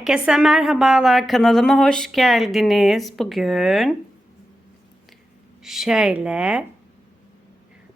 Herkese merhabalar. Kanalıma hoş geldiniz. Bugün şöyle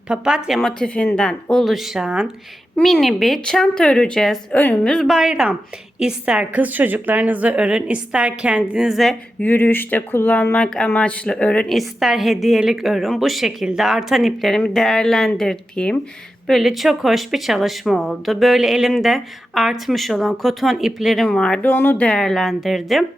papatya motifinden oluşan mini bir çanta öreceğiz. Önümüz bayram. İster kız çocuklarınıza örün, ister kendinize yürüyüşte kullanmak amaçlı örün, ister hediyelik örün. Bu şekilde artan iplerimi değerlendirdiğim böyle çok hoş bir çalışma oldu. Böyle elimde artmış olan koton iplerim vardı. Onu değerlendirdim.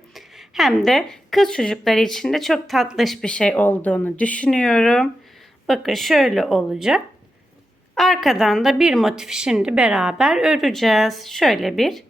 Hem de kız çocukları için de çok tatlış bir şey olduğunu düşünüyorum. Bakın şöyle olacak. Arkadan da bir motif şimdi beraber öreceğiz. Şöyle bir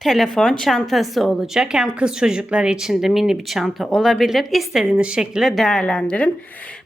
telefon çantası olacak. Hem kız çocukları için de mini bir çanta olabilir. İstediğiniz şekilde değerlendirin.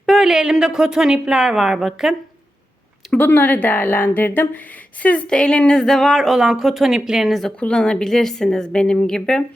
Böyle elimde koton ipler var bakın. Bunları değerlendirdim. Siz de elinizde var olan koton iplerinizi kullanabilirsiniz benim gibi.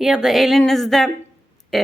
Ya da elinizde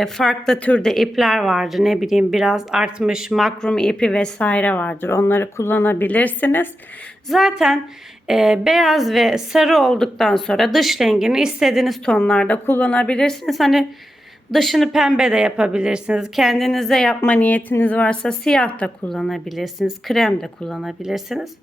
farklı türde ipler vardır. Ne bileyim biraz artmış makrum ipi vesaire vardır. Onları kullanabilirsiniz. Zaten e, beyaz ve sarı olduktan sonra dış rengini istediğiniz tonlarda kullanabilirsiniz. Hani dışını pembe de yapabilirsiniz. Kendinize yapma niyetiniz varsa siyah da kullanabilirsiniz. Krem de kullanabilirsiniz.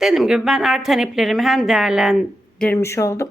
Dediğim gibi ben artan iplerimi hem değerlendirmiş oldum.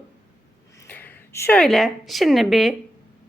Şöyle şimdi bir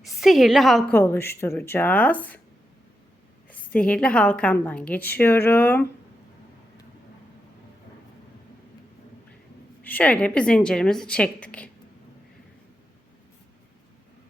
sihirli halka oluşturacağız. Sihirli halkamdan geçiyorum. Şöyle bir zincirimizi çektik.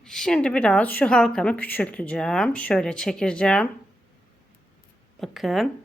Şimdi biraz şu halkamı küçülteceğim. Şöyle çekeceğim. Bakın.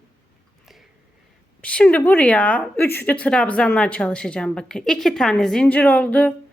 Şimdi buraya üçlü trabzanlar çalışacağım. Bakın iki tane zincir oldu.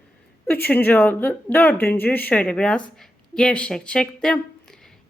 Üçüncü oldu. Dördüncüyü şöyle biraz gevşek çektim.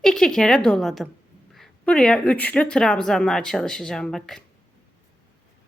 İki kere doladım. Buraya üçlü trabzanlar çalışacağım bakın.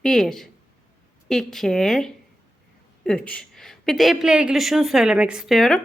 Bir, iki, üç. Bir de iple ilgili şunu söylemek istiyorum.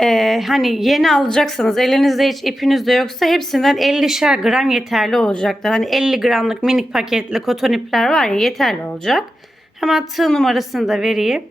Ee, hani yeni alacaksanız elinizde hiç ipiniz de yoksa hepsinden 50'şer gram yeterli olacaktır. Hani 50 gramlık minik paketli koton ipler var ya yeterli olacak. Hemen tığ numarasını da vereyim.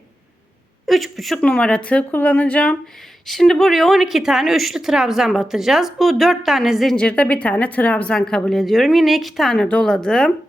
3,5 numara tığ kullanacağım. Şimdi buraya 12 tane üçlü trabzan batacağız. Bu 4 tane zincirde bir tane trabzan kabul ediyorum. Yine 2 tane doladım.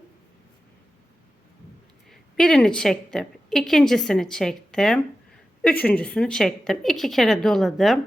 Birini çektim. ikincisini çektim. Üçüncüsünü çektim. İki kere doladım.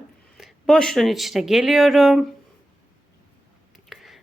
Boşluğun içine geliyorum.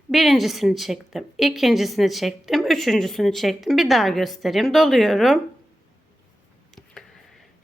Birincisini çektim. ikincisini çektim. Üçüncüsünü çektim. Bir daha göstereyim. Doluyorum.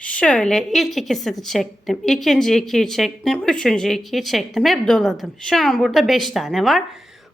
Şöyle ilk ikisini çektim. ikinci ikiyi çektim. Üçüncü ikiyi çektim. Hep doladım. Şu an burada 5 tane var.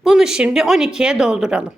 Bunu şimdi 12'ye dolduralım.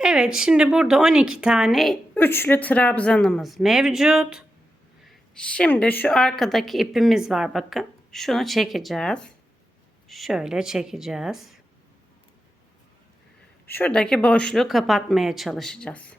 Evet şimdi burada 12 tane üçlü trabzanımız mevcut. Şimdi şu arkadaki ipimiz var bakın. Şunu çekeceğiz. Şöyle çekeceğiz. Şuradaki boşluğu kapatmaya çalışacağız.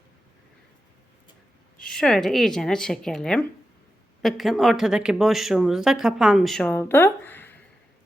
Şöyle iyicene çekelim. Bakın ortadaki boşluğumuz da kapanmış oldu.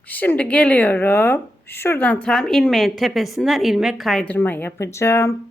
Şimdi geliyorum. Şuradan tam ilmeğin tepesinden ilmek kaydırma yapacağım.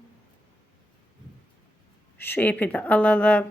Şu ipi de alalım.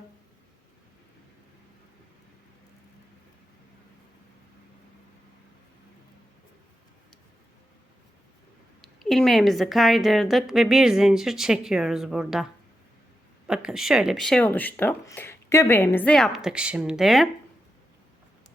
ilmeğimizi kaydırdık ve bir zincir çekiyoruz burada. Bakın şöyle bir şey oluştu. Göbeğimizi yaptık şimdi.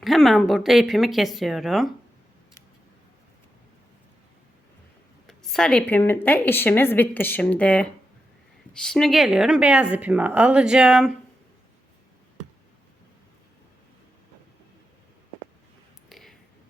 Hemen burada ipimi kesiyorum. Sarı ipimle işimiz bitti şimdi. Şimdi geliyorum beyaz ipimi alacağım.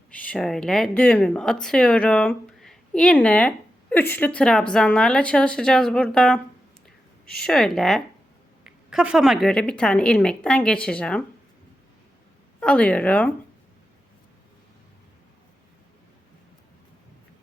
Şöyle düğümümü atıyorum. Yine üçlü trabzanlarla çalışacağız burada. Şöyle kafama göre bir tane ilmekten geçeceğim. Alıyorum.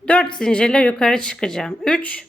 4 zincirle yukarı çıkacağım. 3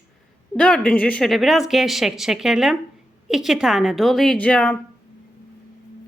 dördüncüyü şöyle biraz gevşek çekelim. 2 tane dolayacağım.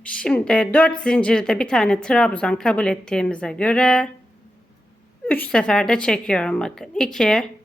Şimdi 4 zincirde bir tane trabzan kabul ettiğimize göre 3 seferde çekiyorum bakın. 2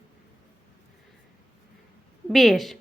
1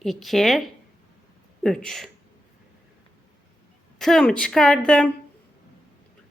2 3 Tığımı çıkardım.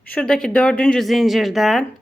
Şuradaki dördüncü zincirden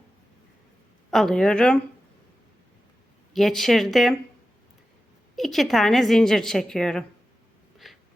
alıyorum. Geçirdim. İki tane zincir çekiyorum.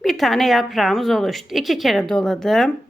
Bir tane yaprağımız oluştu. İki kere doladım.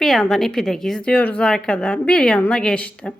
Bir yandan ipi de gizliyoruz arkadan. Bir yanına geçtim.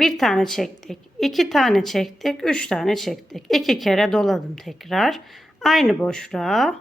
Bir tane çektik. iki tane çektik. Üç tane çektik. İki kere doladım tekrar. Aynı boşluğa.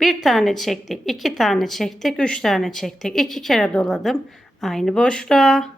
Bir tane çektik. iki tane çektik. Üç tane çektik. iki kere doladım. Aynı boşluğa.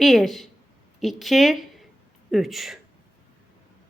Bir, iki, üç.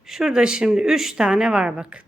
Şurada şimdi üç tane var bakın.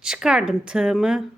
Çıkardım tığımı.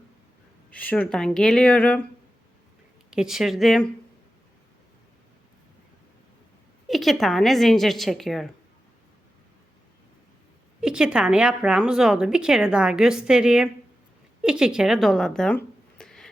Şuradan geliyorum. Geçirdim. İki tane zincir çekiyorum. İki tane yaprağımız oldu. Bir kere daha göstereyim. İki kere doladım.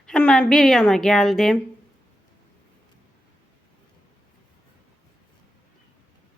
Hemen bir yana geldim.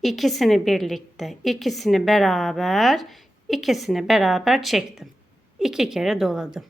İkisini birlikte, ikisini beraber, ikisini beraber çektim. İki kere doladım.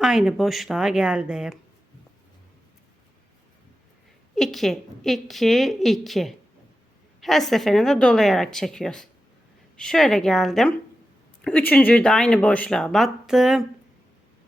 Aynı boşluğa geldim. 2, 2, 2. Her seferinde dolayarak çekiyoruz. Şöyle geldim. Üçüncüyü de aynı boşluğa battım.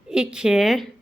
2,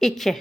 2.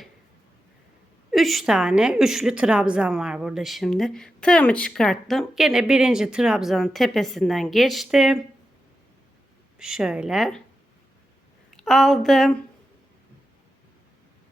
3 tane üçlü trabzan var burada şimdi. Tığımı çıkarttım. Gene birinci trabzanın tepesinden geçtim. Şöyle. Aldım.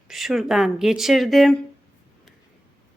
Şuradan geçirdim.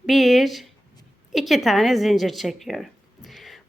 Bir, iki tane zincir çekiyorum.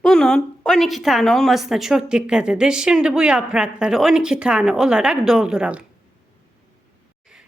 Bunun 12 tane olmasına çok dikkat edin. Şimdi bu yaprakları 12 tane olarak dolduralım.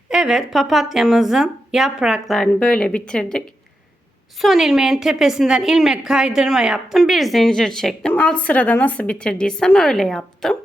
Evet papatyamızın yapraklarını böyle bitirdik. Son ilmeğin tepesinden ilmek kaydırma yaptım. Bir zincir çektim. Alt sırada nasıl bitirdiysem öyle yaptım.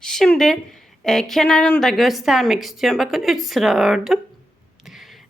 Şimdi e, kenarını da göstermek istiyorum. Bakın 3 sıra ördüm.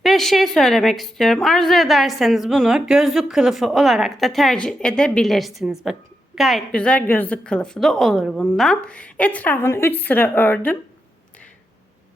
Ve şey söylemek istiyorum. Arzu ederseniz bunu gözlük kılıfı olarak da tercih edebilirsiniz. Bakın gayet güzel gözlük kılıfı da olur bundan. Etrafını 3 sıra ördüm.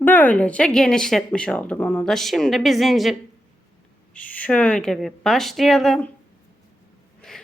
Böylece genişletmiş oldum onu da. Şimdi bir zincir şöyle bir başlayalım.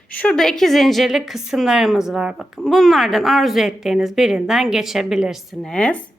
Şurada iki zincirli kısımlarımız var bakın. Bunlardan arzu ettiğiniz birinden geçebilirsiniz.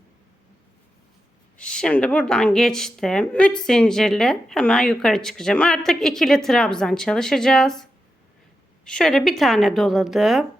Şimdi buradan geçtim. 3 zincirli hemen yukarı çıkacağım. Artık ikili trabzan çalışacağız. Şöyle bir tane doladım.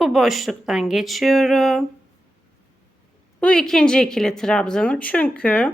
Bu boşluktan geçiyorum. Bu ikinci ikili trabzanım. Çünkü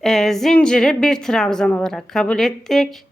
e, zinciri bir trabzan olarak kabul ettik.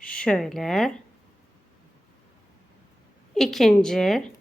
Şöyle. İkinci.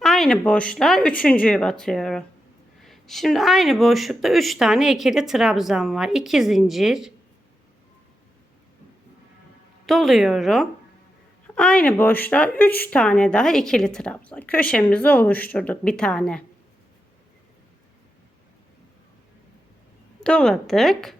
Aynı boşluğa üçüncüyü batıyorum. Şimdi aynı boşlukta 3 tane ikili trabzan var. 2 zincir. Doluyorum. Aynı boşluğa 3 tane daha ikili trabzan. Köşemizi oluşturduk bir tane. Doladık.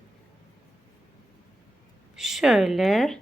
Şöyle.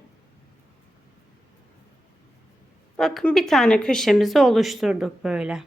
Bakın bir tane köşemizi oluşturduk böyle.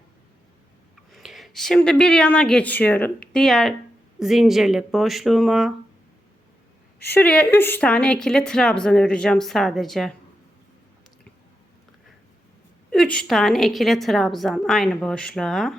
Şimdi bir yana geçiyorum. Diğer zincirlik boşluğuma. Şuraya 3 tane ikili trabzan öreceğim sadece. 3 tane ikili trabzan aynı boşluğa.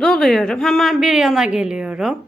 Doluyorum. Hemen bir yana geliyorum.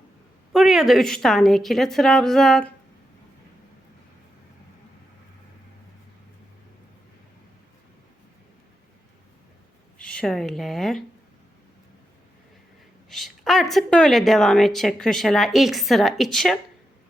Buraya da 3 tane ikili trabzan. Şöyle. Artık böyle devam edecek köşeler ilk sıra için.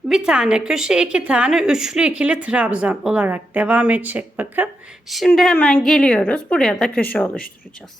Bir tane köşe iki tane üçlü ikili trabzan olarak devam edecek bakın. Şimdi hemen geliyoruz. Buraya da köşe oluşturacağız.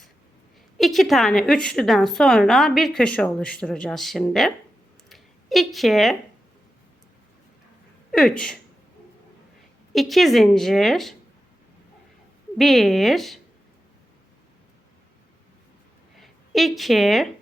İki tane üçlüden sonra bir köşe oluşturacağız şimdi. 2 3 2 zincir 1 2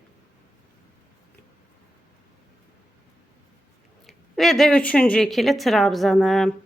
ve de üçüncü ikili trabzanım.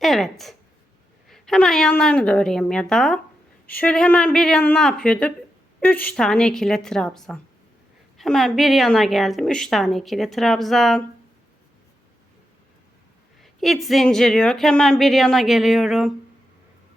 Evet. Hemen yanlarını da öreyim ya da. Şöyle hemen bir yana ne yapıyorduk? 3 tane ikili trabzan. Hemen bir yana geldim. 3 tane ikili trabzan. Hiç zincir yok. Hemen bir yana geliyorum.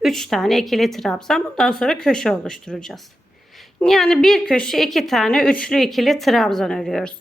3 tane ikili trabzan. Bundan sonra köşe oluşturacağız. Yani bir köşe iki tane üçlü ikili trabzan örüyoruz.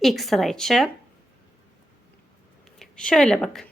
İlk sıra için. Şöyle bakın.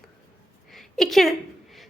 İki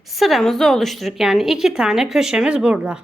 sıramızı oluşturduk. Yani iki tane köşemiz burada.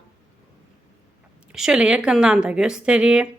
Şöyle yakından da göstereyim.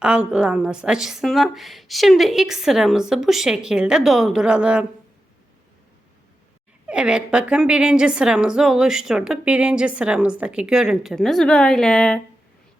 Algılanması açısından. Şimdi ilk sıramızı bu şekilde dolduralım. Evet bakın birinci sıramızı oluşturduk. Birinci sıramızdaki görüntümüz böyle.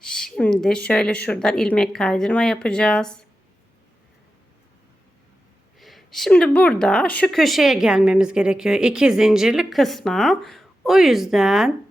Şimdi şöyle şuradan ilmek kaydırma yapacağız. Şimdi burada şu köşeye gelmemiz gerekiyor. İki zincirli kısma. O yüzden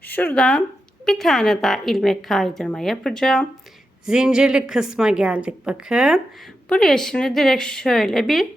şuradan bir tane daha ilmek kaydırma yapacağım. Zincirli kısma geldik bakın. Buraya şimdi direkt şöyle bir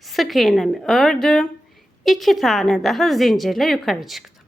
sık iğnemi ördüm. İki tane daha zincirle yukarı çıktım.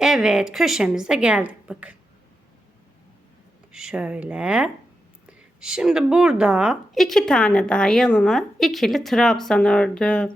Evet köşemize geldik bakın. Şöyle. Şimdi burada iki tane daha yanına ikili trabzan ördüm.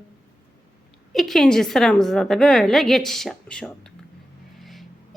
İkinci sıramızda da böyle geçiş yapmış olduk.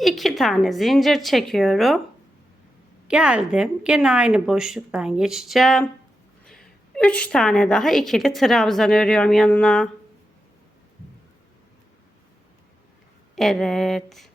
İki tane zincir çekiyorum. Geldim. Gene aynı boşluktan geçeceğim. Üç tane daha ikili trabzan örüyorum yanına. Evet.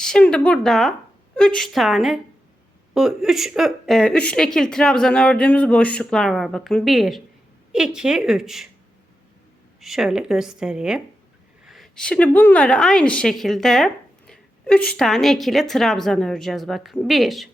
Şimdi burada 3 tane bu 3 e, üçlü ikili trabzan ördüğümüz boşluklar var bakın. 1 2 3. Şöyle göstereyim. Şimdi bunları aynı şekilde 3 tane ikili trabzan öreceğiz bakın. 1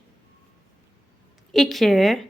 2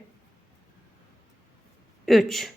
3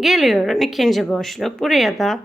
Geliyorum ikinci boşluk. Buraya da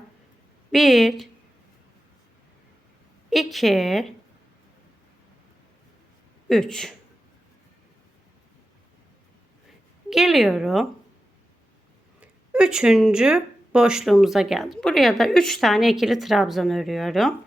1 2 3 Geliyorum. Üçüncü boşluğumuza geldim. Buraya da 3 tane ikili trabzan örüyorum.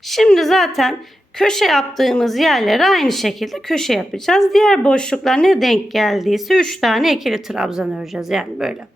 Şimdi zaten köşe yaptığımız yerlere aynı şekilde köşe yapacağız. Diğer boşluklar ne denk geldiyse 3 tane ikili trabzan öreceğiz. Yani böyle.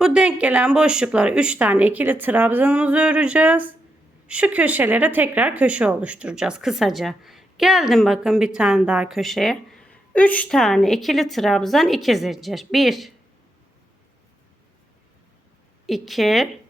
Bu denk gelen boşluklara 3 tane ikili trabzanımızı öreceğiz. Şu köşelere tekrar köşe oluşturacağız kısaca. Geldim bakın bir tane daha köşeye. 3 tane ikili trabzan 2 zincir. 1 2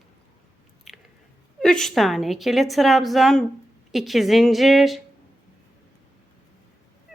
3 tane ikili trabzan 2 zincir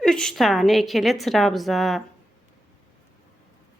3 tane ikili trabzan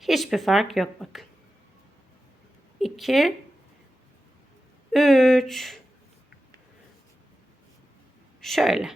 hiçbir fark yok bakın 2 3 şöyle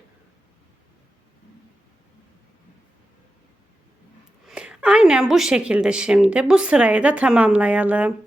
Aynen bu şekilde şimdi bu sırayı da tamamlayalım.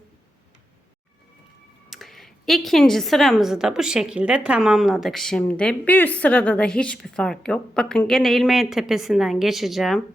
İkinci sıramızı da bu şekilde tamamladık şimdi. Bir üst sırada da hiçbir fark yok. Bakın gene ilmeğin tepesinden geçeceğim.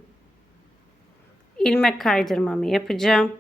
İlmek kaydırmamı yapacağım.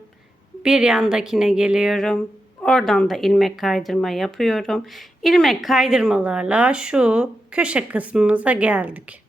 Bir yandakine geliyorum. Oradan da ilmek kaydırma yapıyorum. İlmek kaydırmalarla şu köşe kısmımıza geldik.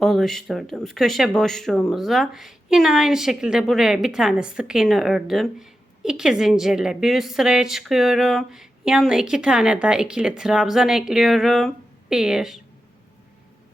Oluşturduğumuz köşe boşluğumuza yine aynı şekilde buraya bir tane sık iğne ördüm. İki zincirle bir üst sıraya çıkıyorum. Yanına iki tane daha ikili trabzan ekliyorum. Bir,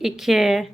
iki,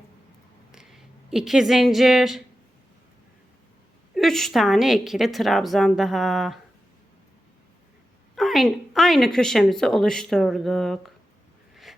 iki zincir, üç tane ikili trabzan daha. Aynı, aynı köşemizi oluşturduk.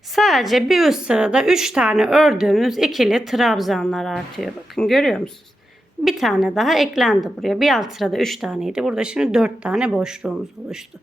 Sadece bir üst sırada 3 tane ördüğümüz ikili trabzanlar artıyor. Bakın görüyor musunuz? Bir tane daha eklendi buraya. Bir alt sırada 3 taneydi. Burada şimdi 4 tane boşluğumuz oluştu.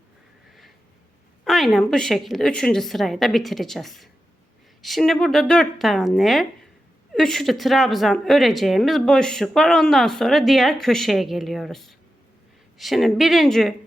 Aynen bu şekilde 3. sırayı da bitireceğiz. Şimdi burada 4 tane üçlü trabzan öreceğimiz boşluk var. Ondan sonra diğer köşeye geliyoruz. Şimdi birinci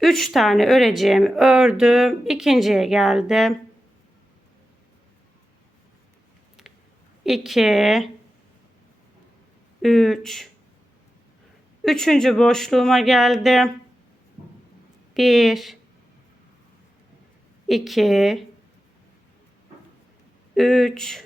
3 tane öreceğimi ördüm. İkinciye geldim. 2 3 Üçüncü boşluğuma geldim. Bir, iki, üç,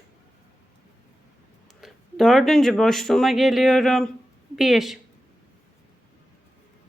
dördüncü boşluğuma geliyorum. Bir,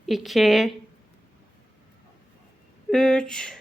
iki, üç,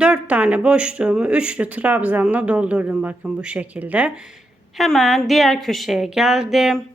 dört tane boşluğumu üçlü trabzanla doldurdum bakın bu şekilde. Hemen diğer köşeye geldim.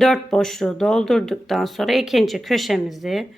4 boşluğu doldurduktan sonra ikinci köşemizi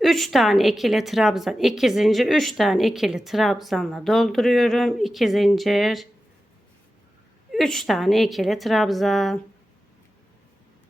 3 tane ikili trabzan, 2 zincir, 3 tane ikili trabzanla dolduruyorum. 2 zincir, 3 tane ikili trabzan.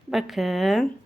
Bakın.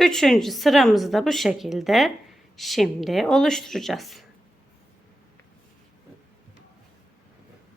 Üçüncü sıramızı da bu şekilde şimdi oluşturacağız.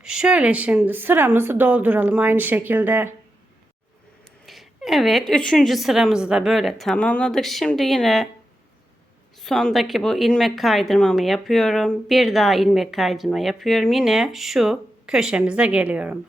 Şöyle şimdi sıramızı dolduralım aynı şekilde. Evet, üçüncü sıramızı da böyle tamamladık. Şimdi yine sondaki bu ilmek kaydırmamı yapıyorum. Bir daha ilmek kaydırma yapıyorum. Yine şu köşemize geliyorum.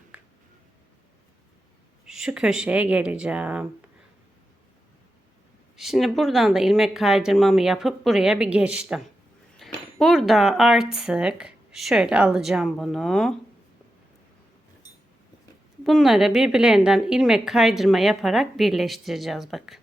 Şu köşeye geleceğim. Şimdi buradan da ilmek kaydırmamı yapıp buraya bir geçtim. Burada artık şöyle alacağım bunu. Bunları birbirlerinden ilmek kaydırma yaparak birleştireceğiz bakın.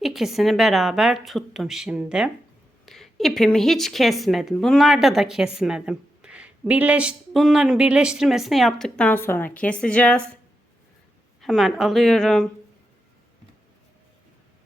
İkisini beraber tuttum şimdi. İpimi hiç kesmedim. Bunlarda da kesmedim. Birleş, bunların birleştirmesini yaptıktan sonra keseceğiz. Hemen alıyorum.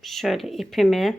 Şöyle ipimi.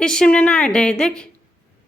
E şimdi neredeydik?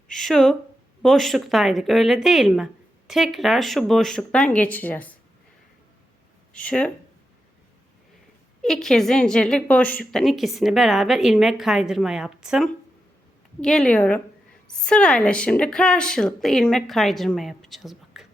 Şu boşluktaydık öyle değil mi? tekrar şu boşluktan geçeceğiz. Şu iki zincirlik boşluktan ikisini beraber ilmek kaydırma yaptım. Geliyorum. Sırayla şimdi karşılıklı ilmek kaydırma yapacağız bakın.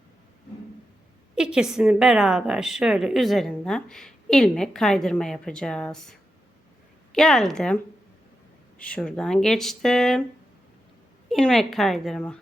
İkisini beraber şöyle üzerinden ilmek kaydırma yapacağız. Geldim. Şuradan geçtim. ilmek kaydırma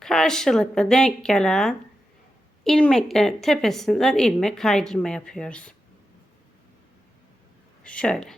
karşılıklı denk gelen ilmeklerin tepesinden ilmek kaydırma yapıyoruz. Şöyle.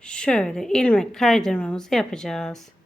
Şöyle ilmek kaydırmamızı yapacağız.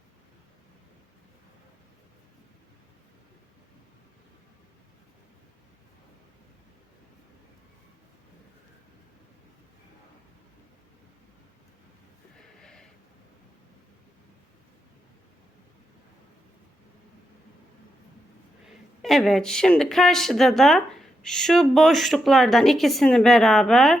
Evet şimdi karşıda da şu boşluklardan ikisini beraber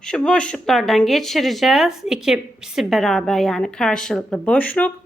şu boşluklardan geçireceğiz. İkisi beraber yani karşılıklı boşluk.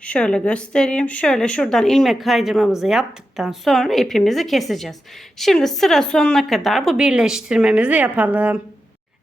Şöyle göstereyim. Şöyle şuradan ilmek kaydırmamızı yaptıktan sonra ipimizi keseceğiz. Şimdi sıra sonuna kadar bu birleştirmemizi yapalım.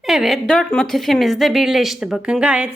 Evet 4 motifimiz de birleşti. Bakın gayet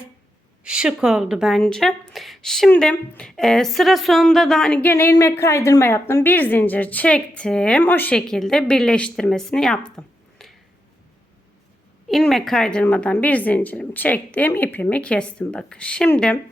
şık oldu bence. Şimdi e, sıra sonunda da hani gene ilmek kaydırma yaptım. Bir zincir çektim. O şekilde birleştirmesini yaptım. İlmek kaydırmadan bir zincirimi çektim. ipimi kestim bakın. Şimdi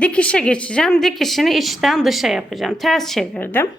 dikişe geçeceğim. Dikişini içten dışa yapacağım. Ters çevirdim.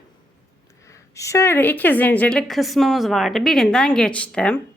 Şöyle iki zincirlik kısmımız vardı. Birinden geçtim.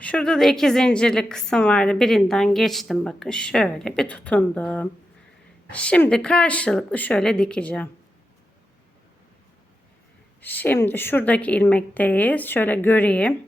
Şurada da iki zincirli kısım vardı. Birinden geçtim bakın. Şöyle bir tutundum. Şimdi karşılıklı şöyle dikeceğim. Şimdi şuradaki ilmekteyiz. Şöyle göreyim.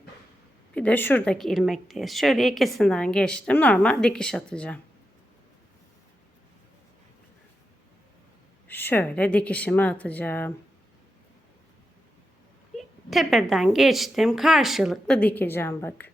Bir de şuradaki ilmekteyiz. Şöyle ikisinden geçtim. Normal dikiş atacağım. Şöyle dikişimi atacağım. Tepeden geçtim. Karşılıklı dikeceğim bak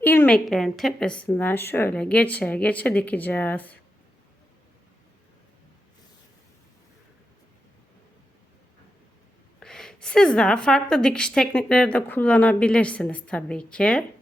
ilmeklerin tepesinden şöyle geçe geçe dikeceğiz. Sizler farklı dikiş teknikleri de kullanabilirsiniz tabii ki.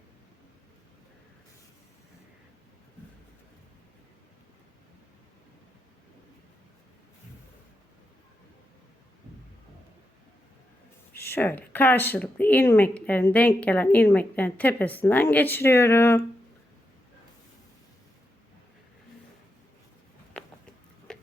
Şöyle karşılıklı ilmeklerin denk gelen ilmeklerin tepesinden geçiriyorum.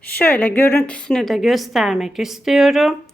Şöyle görüntüsünü de göstermek istiyorum.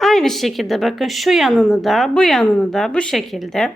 Aynı şekilde bakın şu yanını da bu yanını da bu şekilde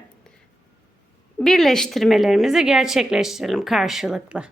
birleştirmelerimizi gerçekleştirelim karşılıklı.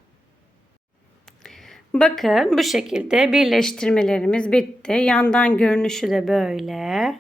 Bakın bu şekilde birleştirmelerimiz bitti. Yandan görünüşü de böyle.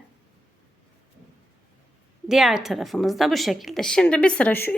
Diğer tarafımız da bu şekilde. Şimdi bir sıra şu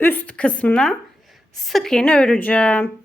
üst, kısmına sık iğne öreceğim.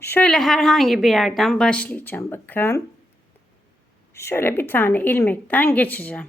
Şöyle herhangi bir yerden başlayacağım bakın. Şöyle bir tane ilmekten geçeceğim.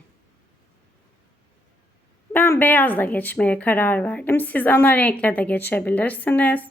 Ben beyazla geçmeye karar verdim. Siz ana renkle de geçebilirsiniz.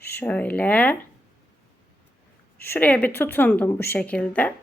Şöyle. Şuraya bir tutundum bu şekilde.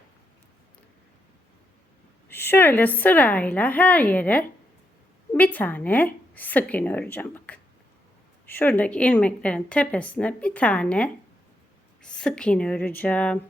Şöyle sırayla her yere bir tane sık iğne öreceğim bakın. Şuradaki ilmeklerin tepesine bir tane sık iğne öreceğim.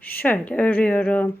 Şöyle örüyorum.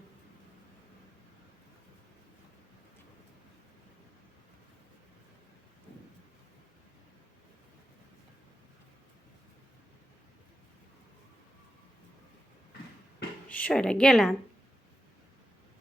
Şöyle gelen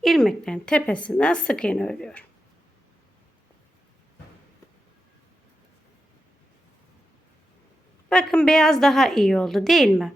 ilmeklerin tepesinden sık iğne örüyorum. Bakın beyaz daha iyi oldu değil mi?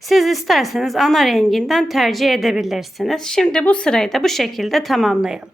Siz isterseniz ana renginden tercih edebilirsiniz. Şimdi bu sırayı da bu şekilde tamamlayalım.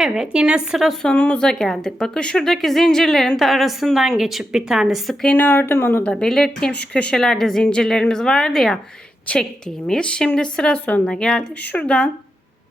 Evet yine sıra sonumuza geldik. Bakın şuradaki zincirlerin de arasından geçip bir tane sık iğne ördüm. Onu da belirteyim. Şu köşelerde zincirlerimiz vardı ya çektiğimiz. Şimdi sıra sonuna geldik. Şuradan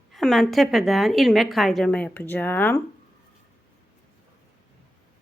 hemen tepeden ilmek kaydırma yapacağım.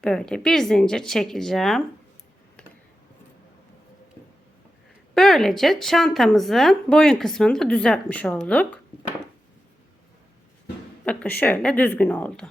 Böyle bir zincir çekeceğim. Böylece çantamızın boyun kısmını da düzeltmiş olduk. Bakın şöyle düzgün oldu.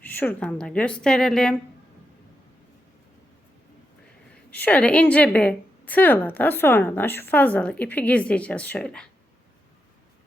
Şuradan da gösterelim. Şöyle ince bir tığla da sonradan şu fazlalık ipi gizleyeceğiz şöyle.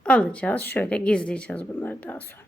Alacağız. Şöyle gizleyeceğiz bunları daha sonra.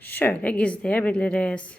Şöyle gizleyebiliriz.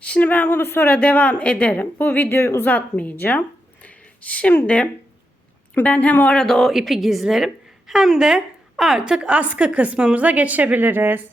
Şimdi ben bunu sonra devam ederim. Bu videoyu uzatmayacağım. Şimdi ben hem o arada o ipi gizlerim hem de artık askı kısmımıza geçebiliriz.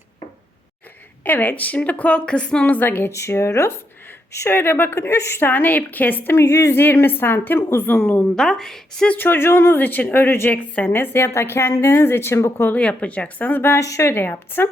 Evet şimdi kol kısmımıza geçiyoruz. Şöyle bakın 3 tane ip kestim 120 santim uzunluğunda. Siz çocuğunuz için örecekseniz ya da kendiniz için bu kolu yapacaksanız ben şöyle yaptım.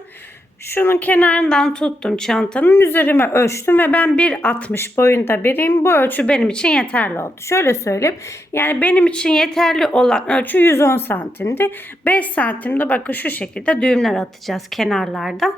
Şunun kenarından tuttum çantanın üzerime ölçtüm ve ben 1.60 boyunda biriyim. Bu ölçü benim için yeterli oldu. Şöyle söyleyeyim. Yani benim için yeterli olan ölçü 110 santimdi. 5 santimde bakın şu şekilde düğümler atacağız kenarlarda.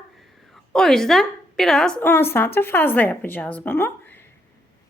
O yüzden biraz 10 santim fazla yapacağız bunu.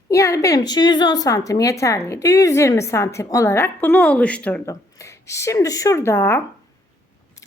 Yani benim için 110 santim yeterliydi. 120 santim olarak bunu oluşturdum. Şimdi şurada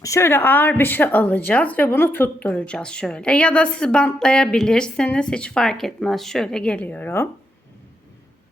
şöyle ağır bir şey alacağız ve bunu tutturacağız şöyle. Ya da siz bantlayabilirsiniz. Hiç fark etmez. Şöyle geliyorum.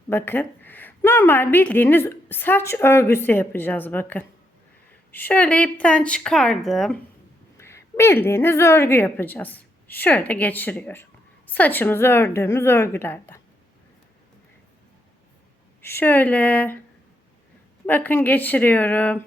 Bakın. Normal bildiğiniz saç örgüsü yapacağız bakın. Şöyle ipten çıkardım. Bildiğiniz örgü yapacağız. Şöyle geçiriyorum. Saçımızı ördüğümüz örgülerden. Şöyle bakın geçiriyorum.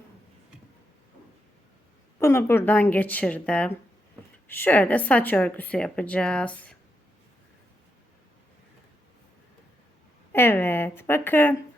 Bunu buradan geçirdim. Şöyle saç örgüsü yapacağız. Evet bakın.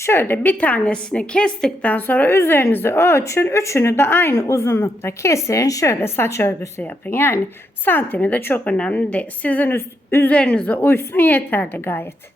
Şöyle bir tanesini kestikten sonra üzerinizi ölçün. Üçünü de aynı uzunlukta kesin. Şöyle saç örgüsü yapın. Yani santimi de çok önemli değil. Sizin üst, üzerinize uysun yeterli gayet.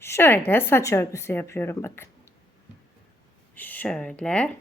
Şöyle saç örgüsü yapıyorum bakın. Şöyle.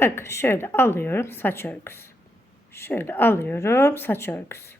Bakın şöyle alıyorum saç örgüsü. Şöyle alıyorum saç örgüsü.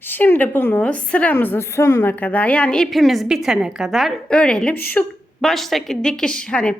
Şimdi bunu sıramızın sonuna kadar yani ipimiz bitene kadar örelim. Şu baştaki dikiş hani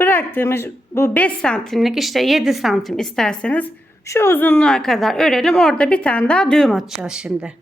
bıraktığımız bu 5 santimlik işte 7 santim isterseniz Şu uzunluğa kadar örelim. Orada bir tane daha düğüm atacağız şimdi.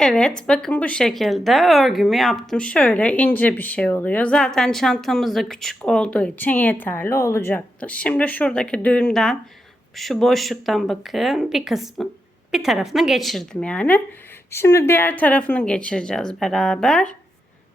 Evet bakın bu şekilde örgümü yaptım. Şöyle ince bir şey oluyor. Zaten çantamız da küçük olduğu için yeterli olacaktır. Şimdi şuradaki düğümden şu boşluktan bakın bir kısmı bir tarafını geçirdim yani. Şimdi diğer tarafını geçireceğiz beraber.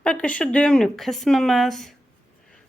Bakın şu düğümlük kısmımız.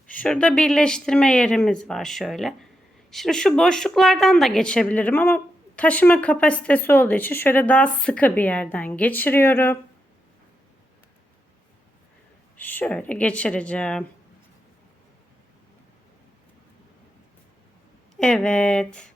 Şurada birleştirme yerimiz var şöyle. Şimdi şu boşluklardan da geçebilirim ama taşıma kapasitesi olduğu için şöyle daha sıkı bir yerden geçiriyorum. Şöyle geçireceğim. Evet.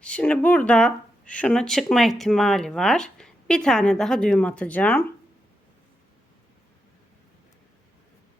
Şimdi burada şuna çıkma ihtimali var. Bir tane daha düğüm atacağım.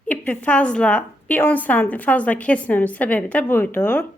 İpi fazla bir 10 santim fazla kesmemin sebebi de buydu.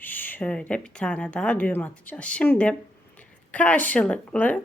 Şöyle bir tane daha düğüm atacağız. Şimdi karşılıklı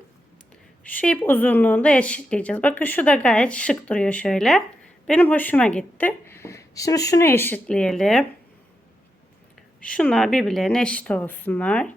şu ip uzunluğunu da eşitleyeceğiz. Bakın şu da gayet şık duruyor şöyle. Benim hoşuma gitti. Şimdi şunu eşitleyelim. Şunlar birbirlerine eşit olsunlar.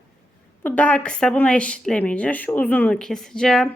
Bu daha kısa. Bunu eşitlemeyeceğim. Şu uzunluğu keseceğim.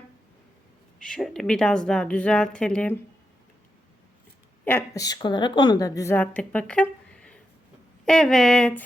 Şöyle biraz daha düzeltelim. Yaklaşık olarak onu da düzelttik bakın. Evet.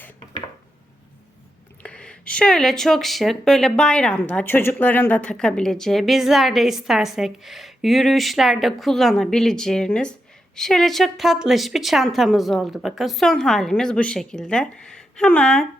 Şöyle çok şık böyle bayramda çocukların da takabileceği bizler de istersek yürüyüşlerde kullanabileceğimiz şöyle çok tatlış bir çantamız oldu. Bakın son halimiz bu şekilde. Hemen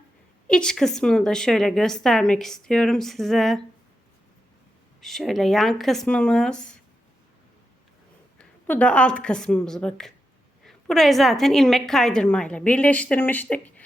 iç kısmını da şöyle göstermek istiyorum size. Şöyle yan kısmımız. Bu da alt kısmımız bakın. Burayı zaten ilmek kaydırmayla birleştirmiştik.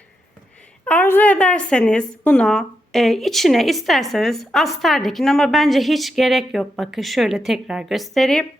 Arzu ederseniz buna e, içine isterseniz astar dikin ama bence hiç gerek yok. Bakın şöyle tekrar göstereyim.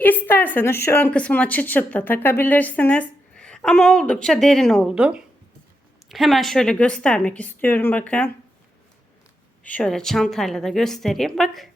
İsterseniz şu ön kısmına çıt çıt da takabilirsiniz. Ama oldukça derin oldu. Hemen şöyle göstermek istiyorum bakın. Şöyle çantayla da göstereyim. Bak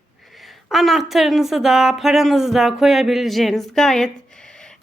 anahtarınızı da paranızı da koyabileceğiniz gayet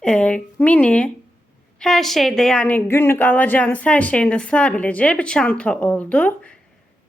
e, mini her şeyde yani günlük alacağınız her şeyin de sığabileceği bir çanta oldu.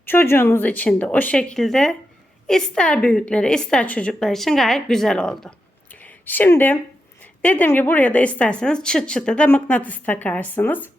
Çocuğunuz için de o şekilde ister büyükleri ister çocuklar için gayet güzel oldu. Şimdi dediğim gibi buraya da isterseniz çıt çıt da mıknatıs takarsınız.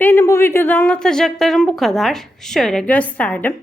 Benim bu videoda anlatacaklarım bu kadar. Şöyle gösterdim.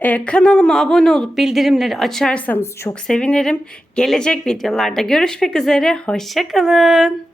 Ee, kanalıma abone olup bildirimleri açarsanız çok sevinirim. Gelecek videolarda görüşmek üzere. Hoşçakalın.